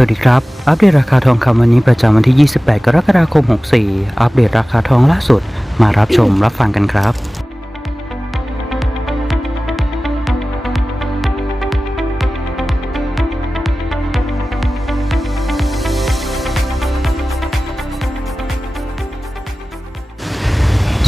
วัสดีครับ อัปเดตราคาทองคำวันนี้ประจำวันที่ 28 กรกฎาคม 64 อัปเดตราคาทองล่าสุด มารับชมรับฟังกันครับ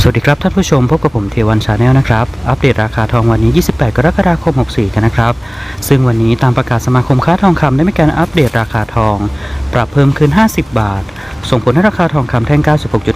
สวัสดีครับท่านผู้ชมพบกับผมเทวันชาแนลนะครับ อัปเดตราคาทองวันนี้ 28 กรกฎาคม 64 กันนะครับ ซึ่งวันนี้ตามประกาศสมาคมค้าทองคำได้มีการอัปเดตราคาทอง ปรับเพิ่มขึ้น 50 บาท ส่งผลให้ราคาทองคำแท่ง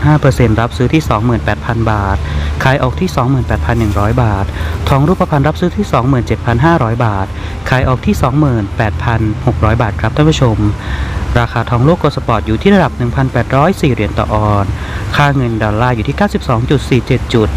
96.5%รับซื้อที่ 28,000 บาท ขายออกที่ 28,100 บาท ทองรูปพรรณรับซื้อที่ 27,500 บาท ขายออกที่ 28,600 บาทครับท่านผู้ชม ราคาทองโลกโกลสปอร์ตอยู่ที่ระดับ 1,804 เหรียญต่อออน ค่าเงินดอลลาร์อยู่ที่ 92.47 จุด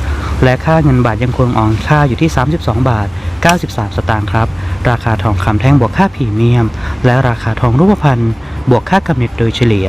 และค่าเงินบาทยังคงอ่อนค่าอยู่ที่ 32 บาท 93 สตางค์ครับ ราคาทองคำแท่งบวกค่าพรีเมียม และราคาทองรูปพรรณบวกค่ากำเนิดโดยเฉลี่ย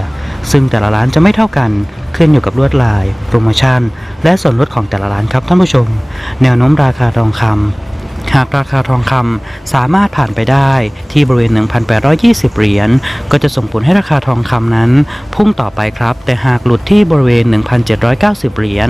ซึ่งแต่ละร้านจะไม่เท่ากันขึ้นอยู่กับลวดลาย โปรโมชั่น และส่วนลดของแต่ละร้านครับท่านผู้ชม แนวโน้มราคาทองคำ หากราคาทองคำสามารถผ่านไปได้ที่บริเวณ 1,820 เหรียญ ก็จะส่งผลให้ราคาทองคำนั้น พุ่งต่อไปครับ แต่หากหลุดที่บริเวณ 1,790 เหรียญ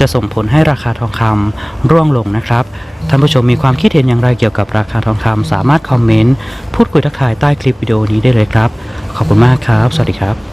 จะส่งผลให้ราคาทองคำร่วงลงนะครับ ท่านผู้ชมมีความคิดเห็นอย่างไรเกี่ยวกับราคาทองคำสามารถคอมเมนต์พูดคุยทักทายใต้คลิปวิดีโอนี้ได้เลยครับ ขอบคุณมากครับ สวัสดีครับ